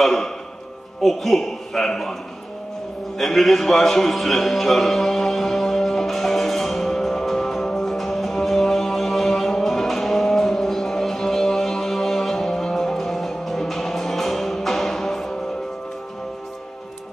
Hünkârım, Oku fermanını. emriniz başım üstüne hünkârım.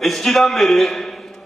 Eskiden beri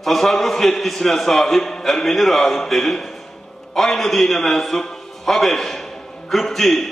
tasarruf yetkisine sahip Ermeni rahiplerin aynı dine mensup Habeş, Kıpti,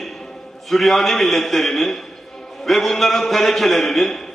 Süryani milletlerinin ve bunların telekelerinin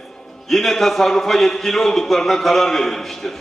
yine tasarrufa yetkili olduklarına karar verilmiştir.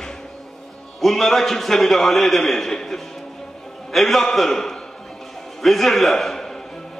Bunlara kimse müdahale edemeyecektir. Evlatlarım, vezirler,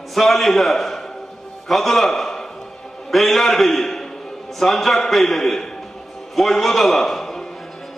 salihler, kadılar, beylerbeyi, sancak beyleri, voyvodalar,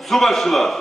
subaşılar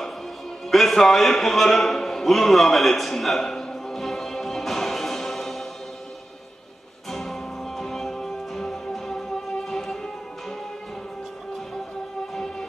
ve sair kullarım bununla amel etsinler.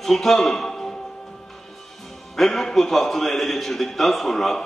Sultanım, Memluklu tahtını ele geçirdikten sonra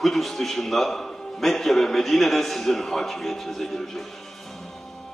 Kudüs dışında Mekke ve Medine'de sizin hakimiyetinize girecek.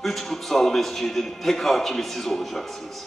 Üç kutsal mescidin tek hakimi siz olacaksınız.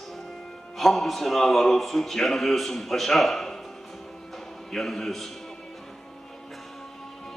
Hamdü senalar olsun ki Yanılıyorsun paşa. Yanılıyorsun.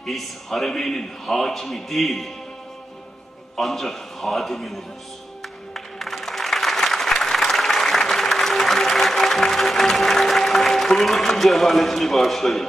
Biz Haremeyn'in hakimi değil, ancak hadimi oluruz. Cehaletini bağışlayın.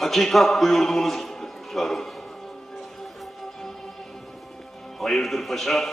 Hakikat buyurduğunuz gibi hünkârım. Hayırdır paşa?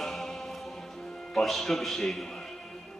Başka bir şey mi var?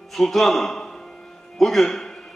Sultanım, bugün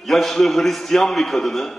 yaşlı Hristiyan bir kadını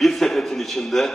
bir sepetin içinde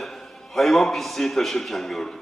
hayvan pisliği taşırken gördük.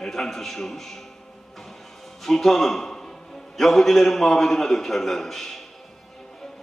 Neden taşıyormuş? Sultanım, Yahudilerin mabedine dökerlermiş.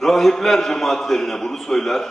Rahipler cemaatlerine bunu söyler,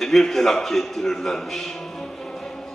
emir telakki ettirirlermiş.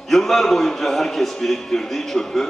Yıllar boyunca herkes biriktirdiği çöpü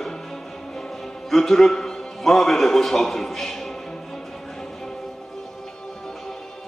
götürüp mabede boşaltırmış.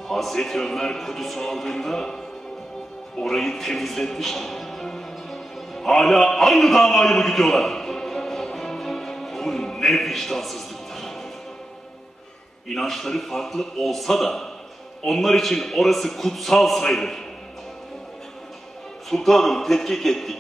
Hazreti Ömer Kudüs'ü aldığında orayı temizletmişti. Hala aynı davayı mı gidiyorlar? Bu ne vicdansızlıktır. İnançları farklı olsa da onlar için orası kutsal sayılır. Sultanım tetkik ettik.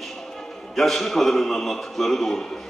Yaşlı kadının anlattıkları doğrudur.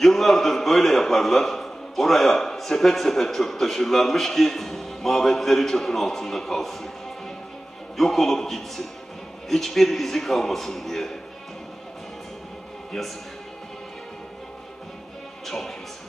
Yıllardır böyle yaparlar. Oraya sepet sepet çöp taşırlarmış ki mabetleri çöpün altında kalsın. Yok olup gitsin. Hiçbir izi kalmasın diye. Yazık. Çok yazık.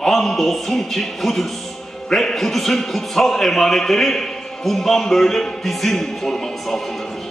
Andolsun ki Kudüs ve Kudüs'ün kutsal emanetleri bundan böyle bizim korumamız altındadır.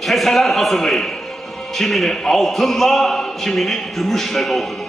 Keseler hazırlayın. Kimini altınla, kimini gümüşle doldurun.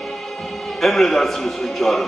Emredersiniz hünkârım.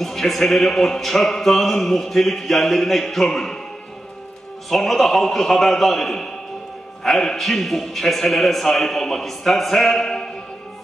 Bu keseleri o çöp dağının muhtelif yerlerine gömün. Sonra da halkı haberdar edin. Her kim bu keselere sahip olmak isterse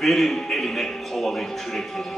verin eline kova ve kürekleri.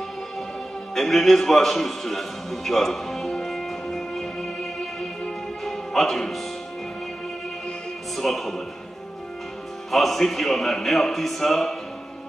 Emriniz başım üstüne hünkârım. Hadi Yunus. Sıva kolları. Hazreti Ömer ne yaptıysa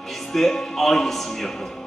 biz de aynısını yapalım.